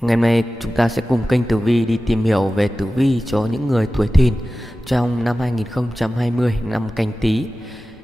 Ngày hôm nay chúng ta sẽ cùng kênh Tử Vi đi tìm hiểu về Tử Vi cho những người tuổi thìn trong năm 2020 năm canh tí.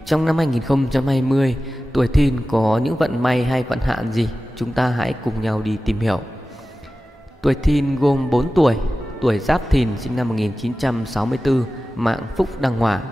Trong năm 2020, tuổi thìn có những vận may hay vận hạn gì? Chúng ta hãy cùng nhau đi tìm hiểu. Tuổi thìn gồm 4 tuổi, tuổi Giáp Thìn sinh năm 1964, mạng Phúc Đăng Hỏa.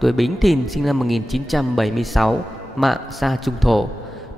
Tuổi Bính Thìn sinh năm 1976, mạng Sa Trung Thổ.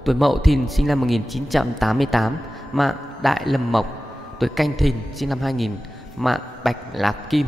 Tuổi Mậu Thìn sinh năm 1988, mạng Đại Lâm Mộc. Tuổi Canh Thìn sinh năm 2000, mạng Bạch Lạp Kim.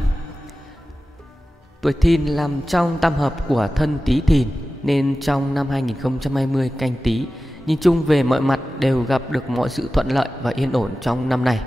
Tuổi Thìn làm trong tam hợp của thân Tý Thìn nên trong năm 2020 canh Tý nhìn chung về mọi mặt đều gặp được mọi sự thuận lợi và yên ổn trong năm này.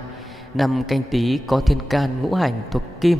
Năm canh Tý có thiên can ngũ hành thuộc kim,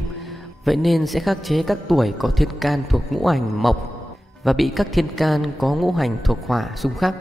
vậy nên sẽ khắc chế các tuổi có thiên can thuộc ngũ hành mộc và bị các thiên can có ngũ hành thuộc hỏa xung khắc.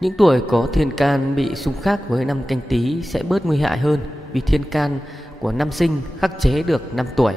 Những tuổi có thiên can bị xung khắc với năm canh Tý sẽ bớt nguy hại hơn vì thiên can của năm sinh khắc chế được năm tuổi.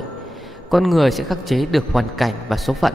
Con người sẽ khắc chế được hoàn cảnh và số phận.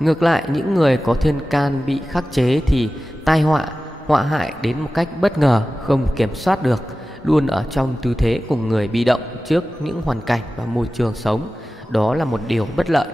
Ngược lại những người có thiên can bị khắc chế thì tai họa, họa hại đến một cách bất ngờ, không kiểm soát được, luôn ở trong tư thế của người bị động trước những hoàn cảnh và môi trường sống. Đó là một điều bất lợi.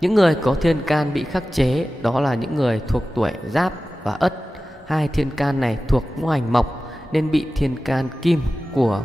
Những người có thiên can bị khắc chế đó là những người thuộc tuổi giáp và ất. Hai thiên can này thuộc ngũ hành mộc nên bị thiên can kim của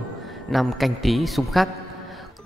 năm canh tí xung khắc.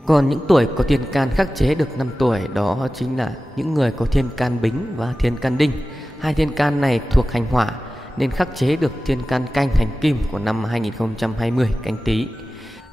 Còn những tuổi có thiên can khắc chế được 5 tuổi đó chính là những người có thiên can bính và thiên can đinh. Hai thiên can này thuộc hành hỏa nên khắc chế được thiên can canh hành kim của năm 2020 canh tí.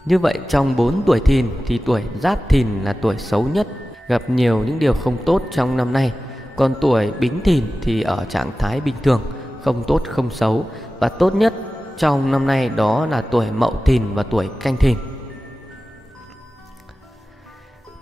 Như vậy trong 4 tuổi thìn thì tuổi giáp thìn là tuổi xấu nhất, gặp nhiều những điều không tốt trong năm nay. Còn tuổi bính thìn thì ở trạng thái bình thường, không tốt không xấu và tốt nhất trong năm nay đó là tuổi mậu thìn và tuổi canh thìn.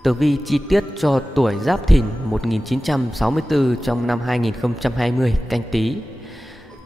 Tử vi chi tiết cho tuổi Giáp Thìn 1964 trong năm 2020 canh tí.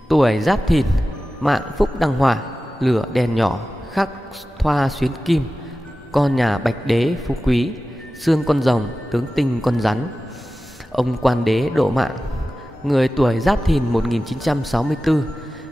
Tuổi Giáp Thìn, mạng Phúc Đăng Hỏa, lửa đèn nhỏ, khắc thoa xuyến kim, con nhà Bạch Đế phú quý, xương con rồng, tướng tinh con rắn. Ông quan đế độ mạng, người tuổi Giáp Thìn 1964,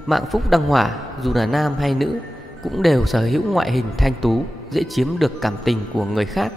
mạng Phúc Đăng Hỏa dù là nam hay nữ cũng đều sở hữu ngoại hình thanh tú, dễ chiếm được cảm tình của người khác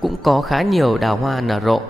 cũng có khá nhiều đào hoa nở rộ.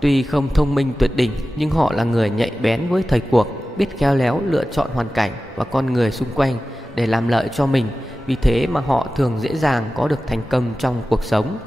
Tuy không thông minh tuyệt đỉnh nhưng họ là người nhạy bén với thời cuộc, biết khéo léo lựa chọn hoàn cảnh và con người xung quanh để làm lợi cho mình. Vì thế mà họ thường dễ dàng có được thành công trong cuộc sống.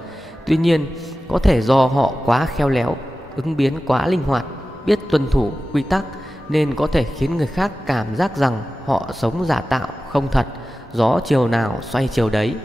Tuy nhiên, có thể do họ quá khéo léo, ứng biến quá linh hoạt, biết tuân thủ quy tắc nên có thể khiến người khác cảm giác rằng họ sống giả tạo, không thật, gió chiều nào xoay chiều đấy.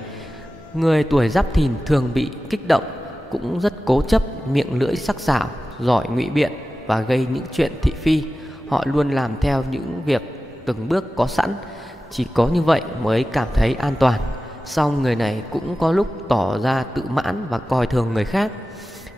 Người tuổi giáp thìn thường bị kích động cũng rất cố chấp, miệng lưỡi sắc sảo, giỏi ngụy biện và gây những chuyện thị phi. Họ luôn làm theo những việc từng bước có sẵn, chỉ có như vậy mới cảm thấy an toàn. Song người này cũng có lúc tỏ ra tự mãn và coi thường người khác.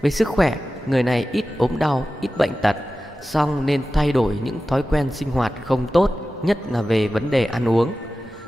Về sức khỏe, người này ít ốm đau, ít bệnh tật, song nên thay đổi những thói quen sinh hoạt không tốt, nhất là về vấn đề ăn uống.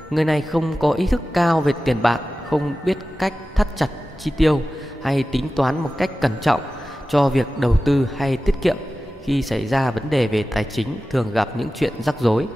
Người này không có ý thức cao về tiền bạc, không biết cách thắt chặt chi tiêu, hay tính toán một cách cẩn trọng cho việc đầu tư hay tiết kiệm khi xảy ra vấn đề về tài chính thường gặp những chuyện rắc rối.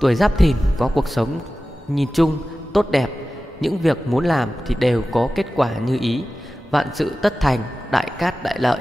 Tuổi Giáp Thìn có cuộc sống nhìn chung tốt đẹp, những việc muốn làm thì đều có kết quả như ý, vạn sự tất thành, đại cát đại lợi.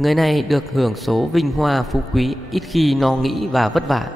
Người này được hưởng số vinh hoa phú quý, ít khi no nghĩ và vất vả.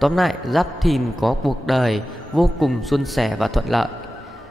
Tóm lại, Giáp Thìn có cuộc đời vô cùng xuân sẻ và thuận lợi.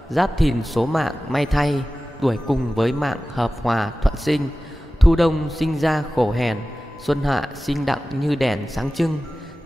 Giáp Thìn số mạng may thay tuổi cùng với mạng hợp hòa thuận sinh thu đông sinh ra khổ hèn xuân hạ sinh đặng như đèn sáng trưng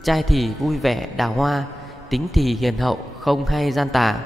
trai thì vui vẻ đào hoa tính thì hiền hậu không hay gian tà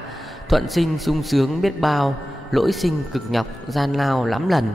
thuận sinh sung sướng biết bao lỗi sinh cực nhọc gian lao lắm lần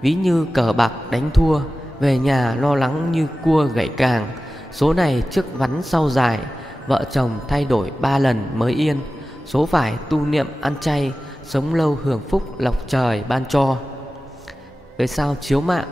ví như cờ bạc đánh thua về nhà lo lắng như cua gãy càng số này trước vắn sau dài vợ chồng thay đổi ba lần mới yên số phải tu niệm ăn chay sống lâu hưởng phúc lộc trời ban cho. Về sao chiếu mạng,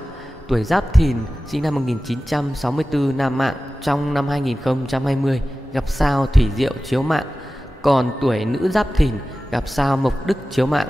tuổi Giáp Thìn sinh năm 1964 nam mạng trong năm 2020 gặp sao thủy diệu chiếu mạng, còn tuổi nữ Giáp Thìn gặp sao mộc đức chiếu mạng.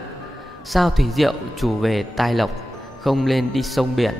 Sao thủy diệu chủ về tài lộc, không lên đi sông biển,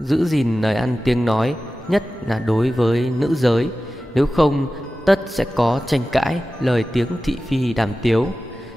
giữ gìn lời ăn tiếng nói, nhất là đối với nữ giới, nếu không tất sẽ có tranh cãi, lời tiếng thị phi đàm tiếu.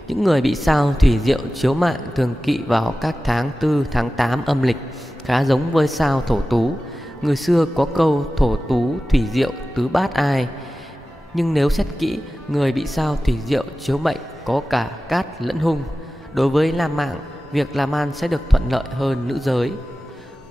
Những người bị sao thủy diệu chiếu mạng thường kỵ vào các tháng 4, tháng 8 âm lịch, khá giống với sao thổ tú. Người xưa có câu thổ tú thủy diệu tứ bát ai. Nhưng nếu xét kỹ, người bị sao thủy diệu chiếu mệnh có cả cát lẫn hung. Đối với nam Mạng, việc làm ăn sẽ được thuận lợi hơn nữ giới.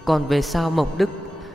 Còn về sao Mộc Đức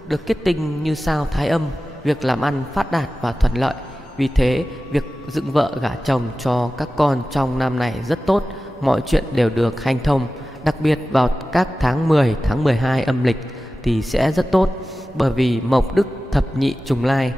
được kết tinh như sao Thái Âm, việc làm ăn phát đạt và thuận lợi. Vì thế, việc dựng vợ gả chồng cho các con trong năm này rất tốt, mọi chuyện đều được hanh thông. Đặc biệt vào các tháng 10, tháng 12 âm lịch thì sẽ rất tốt, bởi vì Mộc Đức thập nhị trùng lai.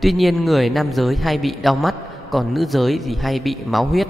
Tuy nhiên người nam giới hay bị đau mắt, còn nữ giới thì hay bị máu huyết.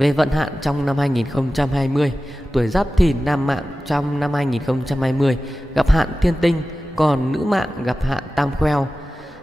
Về vận hạn trong năm 2020, tuổi Giáp Thìn nam mạng trong năm 2020 gặp hạn thiên tinh, còn nữ mạng gặp hạn tam khoeo.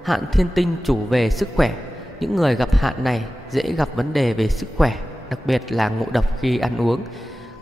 Hạn thiên tinh chủ về sức khỏe, những người gặp hạn này dễ gặp vấn đề về sức khỏe, đặc biệt là ngộ độc khi ăn uống.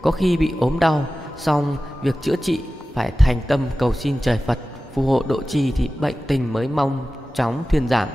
Có khi bị ốm đau, song việc chữa trị phải thành tâm cầu xin trời Phật phù hộ độ trì thì bệnh tình mới mong chóng thuyên giảm.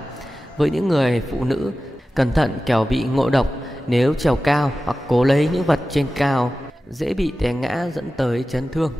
Với những người phụ nữ, cẩn thận kẻo bị ngộ độc nếu trèo cao hoặc cố lấy những vật trên cao dễ bị té ngã dẫn tới chấn thương.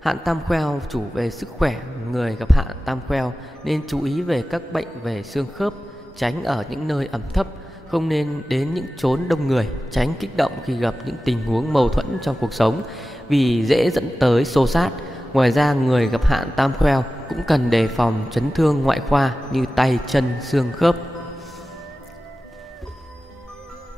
Hạn tam khoeo chủ về sức khỏe, người gặp hạn tam khoeo nên chú ý về các bệnh về xương khớp, tránh ở những nơi ẩm thấp, không nên đến những chốn đông người, tránh kích động khi gặp những tình huống mâu thuẫn trong cuộc sống vì dễ dẫn tới xô xát. Ngoài ra người gặp hạn tam khoeo cũng cần đề phòng chấn thương ngoại khoa như tay, chân, xương khớp.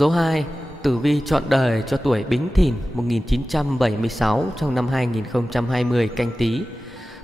Số 2 Tử vi chọn đời cho tuổi Bính Thìn 1976 trong năm 2020 canh tí.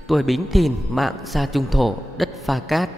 Tuổi Bính Thìn, mạng xa trung thổ, đất pha cát,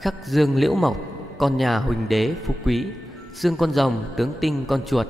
Khắc dương liễu mộc, con nhà huỳnh đế, phú quý Dương con rồng, tướng tinh, con chuột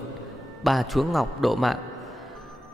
Bà chúa ngọc độ mạng.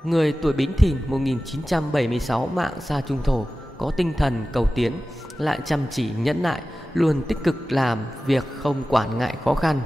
Người tuổi Bính Thìn 1976 mạng xa trung thổ, Có tinh thần cầu tiến, Lại chăm chỉ nhẫn nại, Luôn tích cực làm việc không quản ngại khó khăn.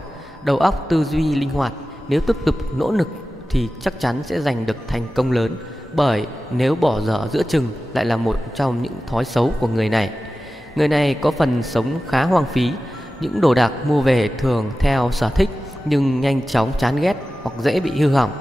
Đầu óc tư duy linh hoạt, Nếu tiếp tục nỗ lực thì chắc chắn sẽ giành được thành công lớn, Bởi nếu bỏ dở giữa chừng lại là một trong những thói xấu của người này. Người này có phần sống khá hoang phí, Những đồ đạc mua về thường theo sở thích Nhưng nhanh chóng chán ghét hoặc dễ bị hư hỏng,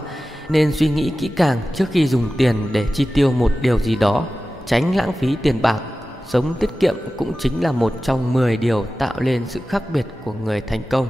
Nên suy nghĩ kỹ càng trước khi dùng tiền để chi tiêu một điều gì đó, Tránh lãng phí tiền bạc. Sống tiết kiệm cũng chính là một trong 10 điều tạo nên sự khác biệt của người thành công.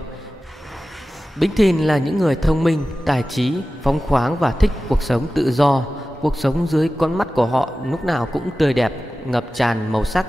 Bính Thìn là những người thông minh, tài trí, phóng khoáng và thích cuộc sống tự do. Cuộc sống dưới con mắt của họ lúc nào cũng tươi đẹp, ngập tràn màu sắc.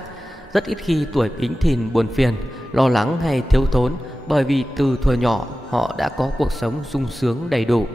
Rất ít khi tuổi Bính Thìn buồn phiền, lo lắng hay thiếu thốn bởi vì từ thuở nhỏ họ đã có cuộc sống sung sướng đầy đủ.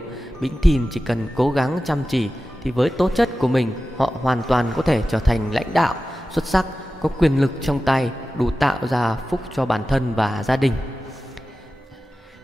Bính Thìn chỉ cần cố gắng chăm chỉ thì với tố chất của mình họ hoàn toàn có thể trở thành lãnh đạo xuất sắc, có quyền lực trong tay đủ tạo ra phúc cho bản thân và gia đình.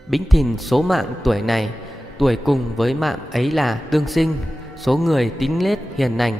Bính Thìn số mạng tuổi này, Tuổi cùng với mạng ấy là tương sinh. Số người tính lết hiền lành,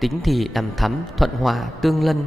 Tính thì đầm thắm, thuận hòa, tương lân.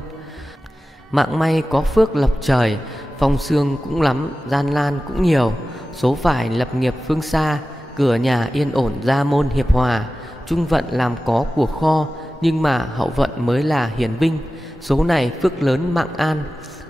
Mạng may có phước lộc trời, Phong xương cũng lắm, Gian lan cũng nhiều. Số phải lập nghiệp phương xa, Cửa nhà yên ổn gia môn hiệp hòa. Trung vận làm có của kho, Nhưng mà hậu vận mới là hiển vinh. Số này phước lớn mạng an.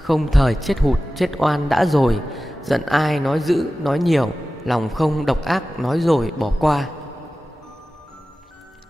Không thời chết hụt, chết oan đã rồi. Giận ai nói dữ, nói nhiều, Lòng không độc ác nói rồi, bỏ qua.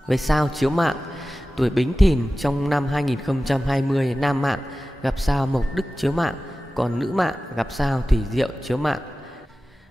Về sao chiếu mạng? Tuổi Bính Thìn trong năm 2020 Nam mạng gặp sao Mộc Đức chiếu mạng, Còn nữ mạng gặp sao Thủy Diệu chiếu mạng.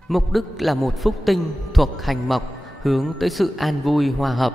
Mộc Đức là một phúc tinh thuộc hành mộc, Hướng tới sự an vui, hòa hợp.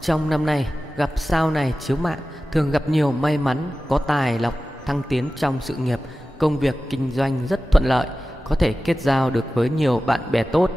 Trong năm nay, gặp sao này chiếu mạng, Thường gặp nhiều may mắn, Có tài, lộc thăng tiến trong sự nghiệp Công việc kinh doanh rất thuận lợi có thể kết giao được với nhiều bạn bè tốt.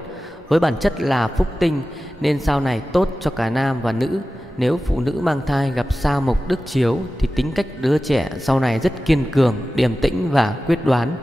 Với bản chất là phúc tinh nên sao này tốt cho cả nam và nữ. Nếu phụ nữ mang thai gặp sao mộc đức chiếu thì tính cách đứa trẻ sau này rất kiên cường, điềm tĩnh và quyết đoán.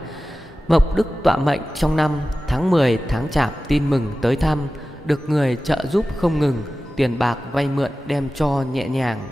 Mộc đức tọa mệnh trong năm tháng 10 tháng chạp tin mừng tới thăm, được người trợ giúp không ngừng, tiền bạc vay mượn đem cho nhẹ nhàng.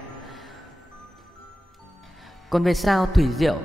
Còn về sao thủy diệu,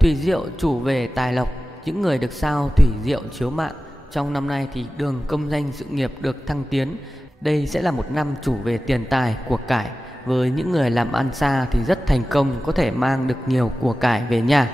thủy diệu chủ về tài lộc những người được sao thủy diệu chiếu mạng trong năm nay thì đường công danh sự nghiệp được thăng tiến. Đây sẽ là một năm chủ về tiền tài, của cải. Với những người làm ăn xa thì rất thành công có thể mang được nhiều của cải về nhà.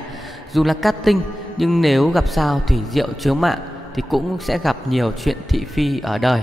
Dù là cát tinh nhưng nếu gặp sao thủy diệu chiếu mạng thì cũng sẽ gặp nhiều chuyện thị phi ở đời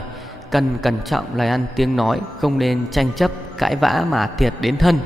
Cần cẩn trọng lời ăn tiếng nói Không nên tranh chấp cãi vã mà thiệt đến thân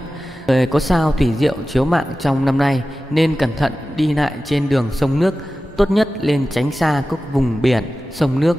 Người có sao thủy diệu chiếu mạng trong năm nay Nên cẩn thận đi lại trên đường sông nước Tốt nhất nên tránh xa các vùng biển, sông nước.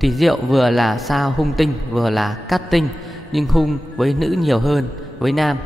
Thủy diệu vừa là sao hung tinh vừa là cát tinh Nhưng hung với nữ nhiều hơn với nam.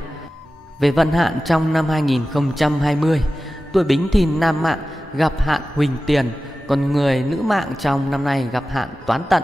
Về vận hạn trong năm 2020 Tuổi bính thìn nam mạng gặp hạn huỳnh tiền Còn người nữ mạng trong năm nay gặp hạn toán tận.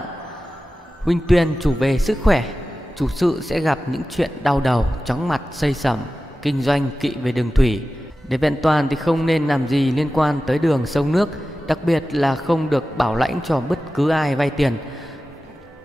Huynh tuyên chủ về sức khỏe Chủ sự sẽ gặp những chuyện đau đầu Chóng mặt xây sẩm. Kinh doanh kỵ về đường thủy. Để vẹn toàn thì không nên làm gì liên quan tới đường sông nước, Đặc biệt là không được bảo lãnh cho bất cứ ai vay tiền.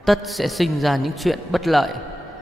Tất sẽ sinh ra những chuyện bất lợi.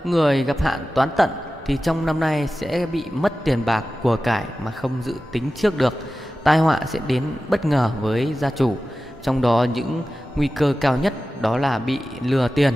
Người gặp hạn toán tận Thì trong năm nay sẽ bị mất tiền bạc của cải Mà không dự tính trước được. Tai họa sẽ đến bất ngờ với gia chủ. Trong đó những nguy cơ cao nhất đó là bị lừa tiền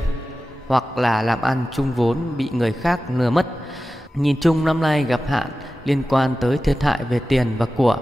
Hoặc là làm ăn chung vốn bị người khác lừa mất. Nhìn chung năm nay gặp hạn liên quan tới thiệt hại về tiền và của.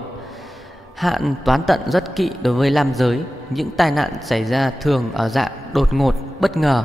Hạn toán tận rất kỵ đối với nam giới. Những tai nạn xảy ra thường ở dạng đột ngột, bất ngờ.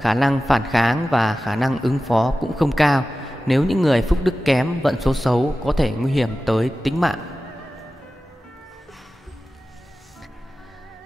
Khả năng phản kháng và khả năng ứng phó cũng không cao. Nếu những người phúc đức kém, vận số xấu có thể nguy hiểm tới tính mạng.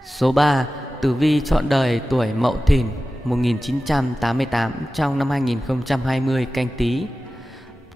Số 3 Tử vi chọn đời tuổi Mậu Thìn 1988 trong năm 2020 canh tí.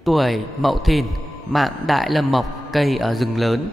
Tuổi Mậu Thìn, Mạng đại lâm mộc, cây ở rừng lớn.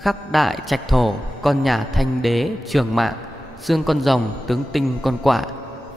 Khắc đại trạch thổ, Con nhà thanh đế, trường mạng, Xương con rồng, tướng tinh con quả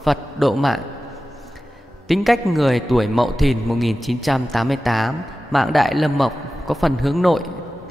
Phật độ mạng. Tính cách người tuổi Mậu Thìn 1988 Mạng đại lâm mộc có phần hướng nội,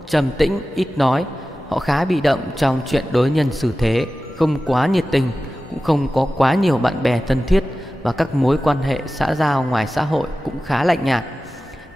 Trầm tĩnh, ít nói. Họ khá bị động trong chuyện đối nhân xử thế, Không quá nhiệt tình, Cũng không có quá nhiều bạn bè thân thiết Và các mối quan hệ xã giao ngoài xã hội cũng khá lạnh nhạt.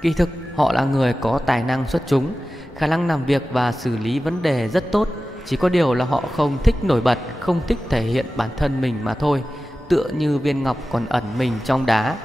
Kỳ thực họ là người có tài năng xuất chúng Khả năng làm việc và xử lý vấn đề rất tốt. Chỉ có điều là họ không thích nổi bật Không thích thể hiện bản thân mình mà thôi Tựa như viên ngọc còn ẩn mình trong đá.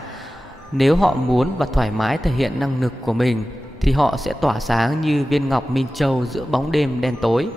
Nếu họ muốn và thoải mái thể hiện năng lực của mình Thì họ sẽ tỏa sáng như viên ngọc Minh Châu giữa bóng đêm đen tối.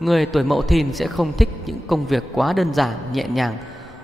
Người tuổi mậu thìn sẽ không thích những công việc quá đơn giản, nhẹ nhàng.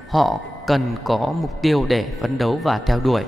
Họ cần có mục tiêu để phấn đấu và theo đuổi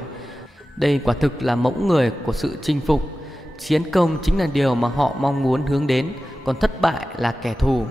đây quả thực là mẫu người của sự chinh phục. Chiến công chính là điều mà họ mong muốn hướng đến, Còn thất bại là kẻ thù.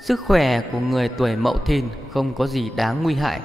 Sức khỏe của người tuổi mậu thìn không có gì đáng nguy hại.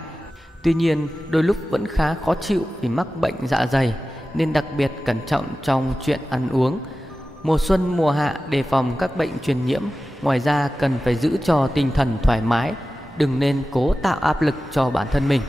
Tuy nhiên, đôi lúc vẫn khá khó chịu vì mắc bệnh dạ dày, Nên đặc biệt cẩn trọng trong chuyện ăn uống. Mùa xuân, mùa hạ đề phòng các bệnh truyền nhiễm, Ngoài ra cần phải giữ cho tinh thần thoải mái, Đừng nên cố tạo áp lực cho bản thân mình.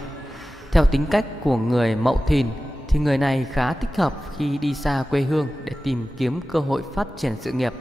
Theo tính cách của người mậu thìn thì người này khá thích hợp khi đi xa quê hương để tìm kiếm cơ hội phát triển sự nghiệp.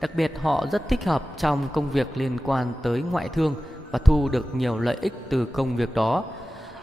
Đặc biệt họ rất thích hợp trong công việc liên quan tới ngoại thương và thu được nhiều lợi ích từ công việc đó.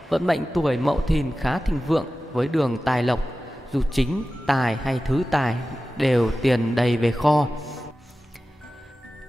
Vận mệnh tuổi Mậu Thìn khá thịnh vượng với đường tài lộc, dù chính tài hay thứ tài đều tiền đầy về kho.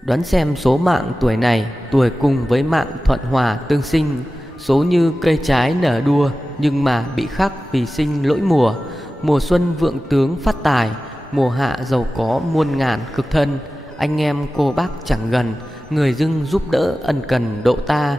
Đoán xem số mạng tuổi này tuổi cùng với mạng thuận hòa tương sinh Số như cây trái nở đua, Nhưng mà bị khắc vì sinh lỗi mùa. Mùa xuân vượng tướng phát tài, Mùa hạ giàu có muôn ngàn cực thân. Anh em cô bác chẳng gần, Người dưng giúp đỡ ân cần độ ta.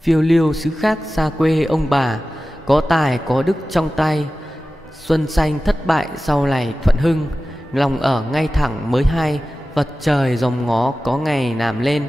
Phiêu liêu xứ khác xa quê ông bà, Có tài có đức trong tay. Xuân xanh thất bại sau này thuận hưng, Lòng ở ngay thẳng mới hay Vật trời dòng ngó có ngày làm lên.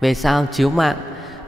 Về sao chiếu mạng?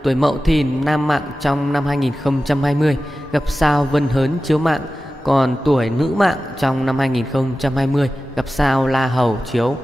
Tuổi Mậu Thìn nam mạng trong năm 2020 gặp sao Vân Hớn chiếu mạng, còn tuổi nữ mạng trong năm 2020 gặp sao La Hầu chiếu.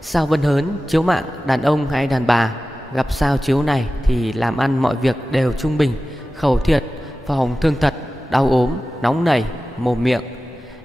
Sao Vân Hớn chiếu mạng đàn ông hay đàn bà gặp sao chiếu này thì làm ăn mọi việc đều trung bình, khẩu thiệt, phòng thương tật, đau ốm, nóng nảy, mồm miệng.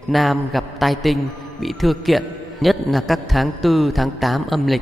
Nam gặp tai tinh, bị thưa kiện, nhất là các tháng 4, tháng 8 âm lịch.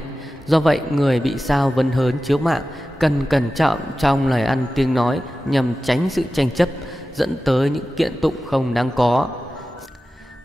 Do vậy, người bị sao Vân Hớn chiếu mạng, cần cẩn trọng trong lời ăn tiếng nói nhằm tránh sự tranh chấp dẫn tới những kiện tụng không đáng có.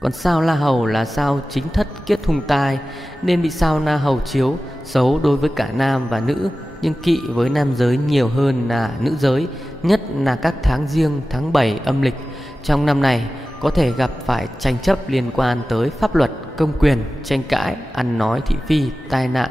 Còn sao La Hầu là sao chính thất kiết hung tai, nên bị sao La Hầu chiếu, xấu đối với cả nam và nữ, nhưng kỵ với nam giới nhiều hơn là nữ giới, nhất là các tháng riêng, tháng 7 âm lịch trong năm này, có thể gặp phải tranh chấp liên quan tới pháp luật, công quyền, tranh cãi, ăn nói thị phi, tai nạn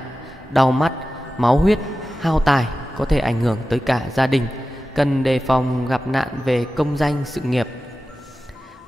đau mắt máu huyết hao tài có thể ảnh hưởng tới cả gia đình, cần đề phòng gặp nạn về công danh sự nghiệp.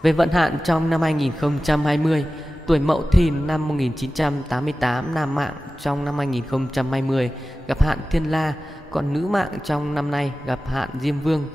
Về vận hạn trong năm 2020, tuổi Mậu Thìn năm 1988 nam mạng trong năm 2020 gặp hạn Thiên La, còn nữ mạng trong năm nay gặp hạn Diêm Vương.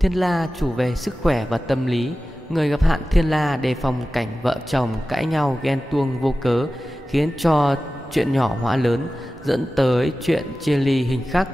Thiên La chủ về sức khỏe và tâm lý, người gặp hạn Thiên La đề phòng cảnh vợ chồng cãi nhau ghen tuông vô cớ, khiến cho chuyện nhỏ hóa lớn, dẫn tới chuyện chia ly hình khắc.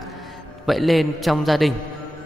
Vậy nên trong gia đình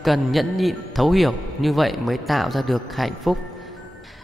cần nhẫn nhịn thấu hiểu như vậy mới tạo ra được hạnh phúc.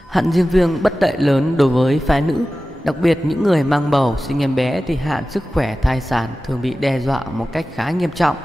Hạn Diêm Vương bất lợi lớn đối với phái nữ Đặc biệt những người mang bầu sinh em bé thì hạn sức khỏe thai sản thường bị đe dọa một cách khá nghiêm trọng.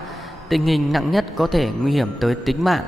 Tình hình nặng nhất có thể nguy hiểm tới tính mạng.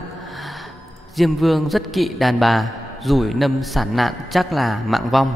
Diêm Vương rất kỵ đàn bà Rủi nâm sản nạn chắc là mạng vong.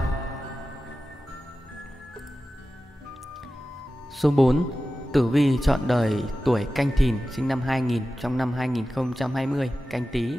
Số 4 Tử Vi chọn đời tuổi canh thìn sinh năm 2000 trong năm 2020 canh tí.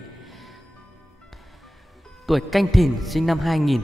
Tuổi canh thìn sinh năm 2000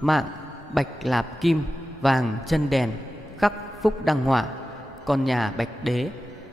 Mạng bạch lạp kim, Vàng chân đèn, Khắc phúc đăng hỏa Con nhà bạch đế,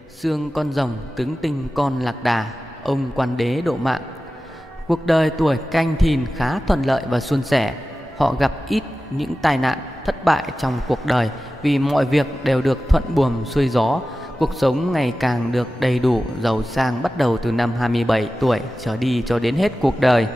Xương con rồng tướng tinh con lạc đà, Ông quan đế độ mạng. Cuộc đời tuổi canh thìn khá thuận lợi và suôn sẻ, Họ gặp ít những tai nạn thất bại trong cuộc đời, Vì mọi việc đều được thuận buồm xuôi gió, Cuộc sống ngày càng được đầy đủ, giàu sang bắt đầu từ năm 27 tuổi trở đi cho đến hết cuộc đời.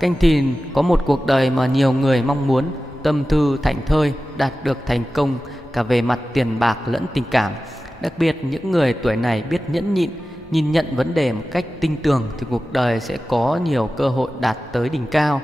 Canh thìn có một cuộc đời mà nhiều người mong muốn, Tâm thư thảnh thơi, đạt được thành công, cả về mặt tiền bạc lẫn tình cảm. Đặc biệt những người tuổi này biết nhẫn nhịn, Nhìn nhận vấn đề một cách tinh tường Thì cuộc đời sẽ có nhiều cơ hội đạt tới đỉnh cao.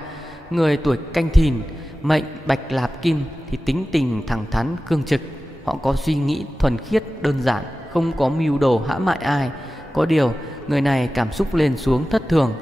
Người tuổi canh thìn, Mệnh bạch lạp kim thì tính tình thẳng thắn cương trực Họ có suy nghĩ thuần khiết đơn giản Không có mưu đồ hãm hại ai Có điều người này cảm xúc lên xuống thất thường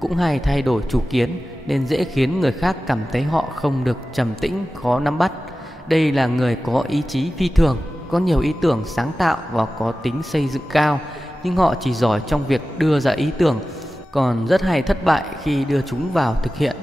cũng hay thay đổi chủ kiến nên dễ khiến người khác cảm thấy họ không được trầm tĩnh, khó nắm bắt. Đây là người có ý chí phi thường, có nhiều ý tưởng sáng tạo và có tính xây dựng cao, nhưng họ chỉ giỏi trong việc đưa ra ý tưởng, còn rất hay thất bại khi đưa chúng vào thực hiện.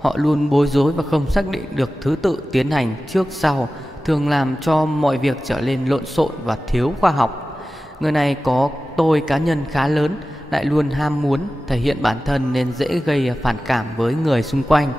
Họ luôn bối rối và không xác định được thứ tự tiến hành trước sau, thường làm cho mọi việc trở nên lộn xộn và thiếu khoa học. Người này có tôi cá nhân khá lớn, lại luôn ham muốn thể hiện bản thân nên dễ gây phản cảm với người xung quanh.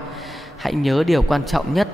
Hãy nhớ điều quan trọng nhất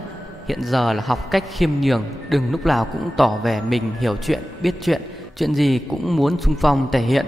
hiện giờ là học cách khiêm nhường, đừng lúc nào cũng tỏ vẻ mình hiểu chuyện, biết chuyện, chuyện gì cũng muốn xung phong thể hiện.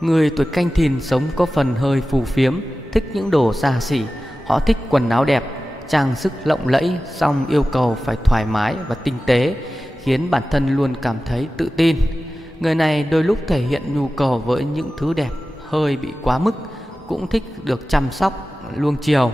Người tuổi canh thìn sống có phần hơi phù phiếm, thích những đồ xa xỉ, họ thích quần áo đẹp, trang sức lộng lẫy, song yêu cầu phải thoải mái và tinh tế, khiến bản thân luôn cảm thấy tự tin. Người này đôi lúc thể hiện nhu cầu với những thứ đẹp hơi bị quá mức cũng thích được chăm sóc luông chiều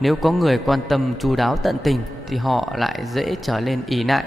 nếu có người quan tâm chu đáo tận tình thì họ lại dễ trở lên ỷ lại.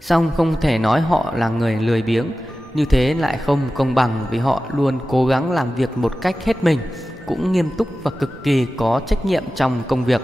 song không thể nói họ là người lười biếng như thế lại không công bằng vì họ luôn cố gắng làm việc một cách hết mình cũng nghiêm túc và cực kỳ có trách nhiệm trong công việc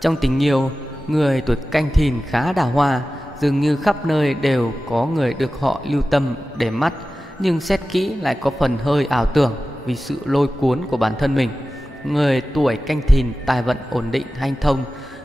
trong tình yêu người tuổi canh thìn khá đào hoa dường như khắp nơi đều có người được họ lưu tâm để mắt nhưng xét kỹ lại có phần hơi ảo tưởng vì sự lôi cuốn của bản thân mình. Người tuổi canh thìn tài vận ổn định hanh thông,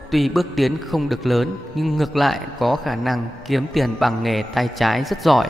tuy bước tiến không được lớn nhưng ngược lại có khả năng kiếm tiền bằng nghề tay trái rất giỏi.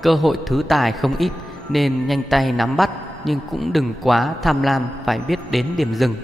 Cơ hội thứ tài không ít nên nhanh tay nắm bắt nhưng cũng đừng quá tham lam phải biết đến điểm dừng.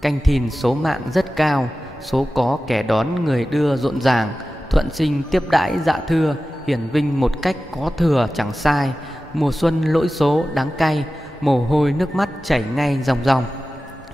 Canh thìn số mạng rất cao, số có kẻ đón người đưa rộn ràng, thuận sinh tiếp đãi dạ thưa, hiển vinh một cách có thừa chẳng sai, Mùa xuân lỗi số đáng cay Mồ hôi nước mắt chảy ngay dòng dòng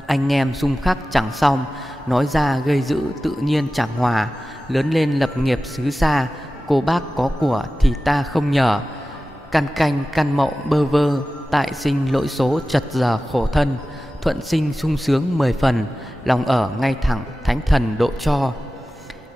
Anh em xung khắc chẳng xong Nói ra gây dữ tự nhiên chẳng hòa. Lớn lên lập nghiệp xứ xa Cô bác có của thì ta không nhờ. Căn canh căn mộng bơ vơ Tại sinh lỗi số chật giờ khổ thân, Thuận sinh sung sướng mười phần, Lòng ở ngay thẳng thánh thần độ cho.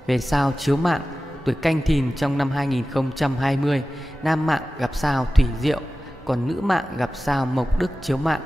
Về sao chiếu mạng, tuổi canh thìn trong năm 2020 Nam mạng gặp sao thủy diệu, Còn nữ mạng gặp sao mộc đức chiếu mạng.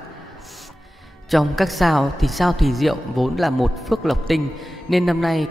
Trong các sao thì sao thủy diệu vốn là một phước lộc tinh, Nên năm nay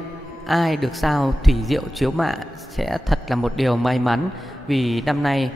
ai được sao thủy diệu chiếu mạng Sẽ thật là một điều may mắn, Vì năm nay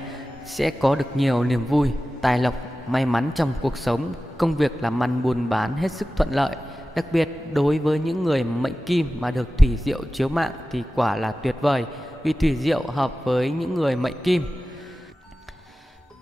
sẽ có được nhiều niềm vui, Tài lộc, may mắn trong cuộc sống Công việc làm ăn buôn bán hết sức thuận lợi, Đặc biệt đối với những người mệnh kim mà được thủy diệu chiếu mạng thì quả là tuyệt vời, vì thủy diệu hợp với những người mệnh kim.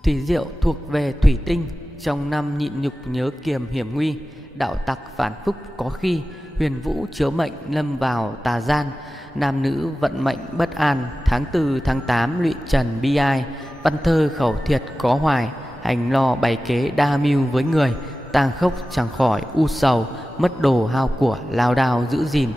Thủy diệu thuộc về thủy tinh, Trong năm nhịn nhục nhớ kiềm hiểm nguy, Đạo tặc phản phúc có khi, Huyền vũ chiếu mệnh lâm vào tà gian Nam nữ vận mệnh bất an, Tháng tư, tháng tám, lụy trần bi ai Văn thơ khẩu thiệt có hoài, Hành lo bày kế đa mưu với người, tang khốc chẳng khỏi u sầu, Mất đồ hao của lao đao giữ gìn.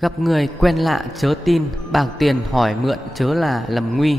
Gặp người quen lạ chớ tin, Bạc tiền hỏi mượn chớ là lầm nguy.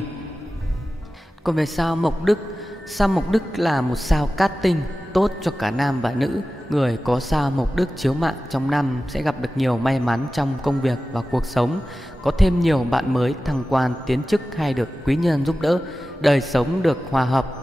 Còn về sao Mộc Đức? Sao Mộc Đức là một sao cát tinh, Tốt cho cả nam và nữ? Người có sao Mộc Đức chiếu mạng trong năm Sẽ gặp được nhiều may mắn trong công việc và cuộc sống. Có thêm nhiều bạn mới, thăng quan, tiến chức Hay được quý nhân giúp đỡ. Đời sống được hòa hợp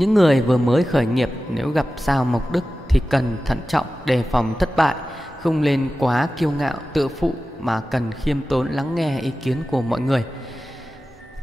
những người vừa mới khởi nghiệp nếu gặp sao mộc đức thì cần thận trọng đề phòng thất bại, không nên quá kiêu ngạo tự phụ mà cần khiêm tốn lắng nghe ý kiến của mọi người.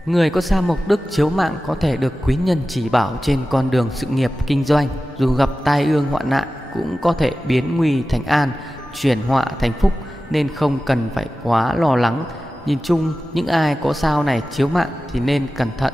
Người có sao mộc đức chiếu mạng có thể được quý nhân chỉ bảo trên con đường sự nghiệp kinh doanh, dù gặp tai ương hoạn nạn cũng có thể biến nguy thành an, chuyển họa thành phúc nên không cần phải quá lo lắng. Nhìn chung, những ai có sao này chiếu mạng thì nên cẩn thận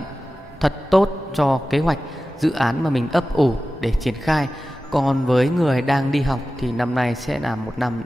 thật tốt cho kế hoạch dự án mà mình ấp ủ để triển khai. Còn với người đang đi học thì năm nay sẽ là một năm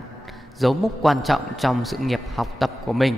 dấu mốc quan trọng trong sự nghiệp học tập của mình.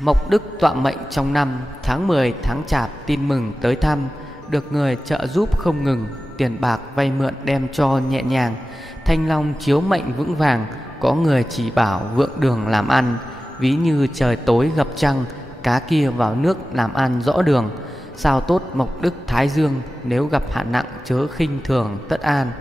Mộc Đức tọa mệnh trong năm tháng 10 tháng chạp tin mừng tới thăm Được người trợ giúp không ngừng Tiền bạc vay mượn đem cho nhẹ nhàng. Thanh long chiếu mệnh vững vàng Có người chỉ bảo vượng đường làm ăn. Ví như trời tối gặp trăng, Cá kia vào nước làm ăn rõ đường. Sao tốt mộc đức thái dương, Nếu gặp hạn nặng chớ khinh thường tất an.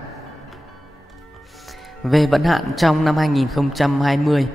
Về vận hạn trong năm 2020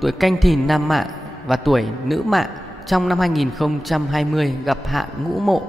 Tuổi canh thìn nam mạng và tuổi nữ mạng Trong năm 2020 gặp hạn ngũ mộ.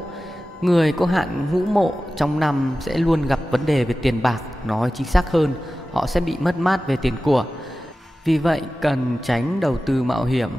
Người có hạn ngũ mộ trong năm sẽ luôn gặp vấn đề về tiền bạc, Nói chính xác hơn, Họ sẽ bị mất mát về tiền của. Vì vậy cần tránh đầu tư mạo hiểm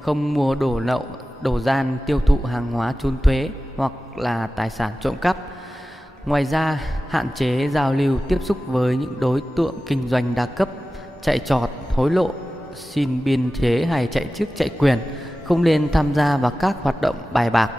Không mua đồ lậu, đồ gian tiêu thụ hàng hóa trốn thuế hoặc là tài sản trộm cắp. Ngoài ra, hạn chế giao lưu tiếp xúc với những đối tượng kinh doanh đa cấp, chạy trọt, hối lộ, xin biên chế hay chạy chức chạy quyền, không nên tham gia vào các hoạt động bài bạc,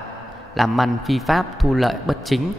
làm ăn phi pháp thu lợi bất chính,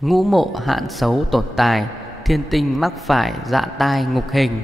ngũ mộ hạn xấu tổn tài, thiên tinh mắc phải dạ tai ngục hình.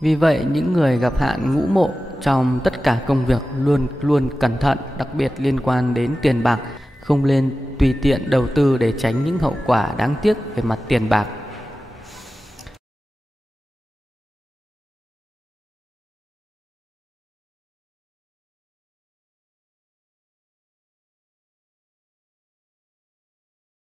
Vì vậy, những người gặp hạn ngũ mộ trong tất cả công việc luôn luôn cẩn thận, đặc biệt liên quan đến tiền bạc, không nên tùy tiện đầu tư để tránh những hậu quả đáng tiếc về mặt tiền bạc.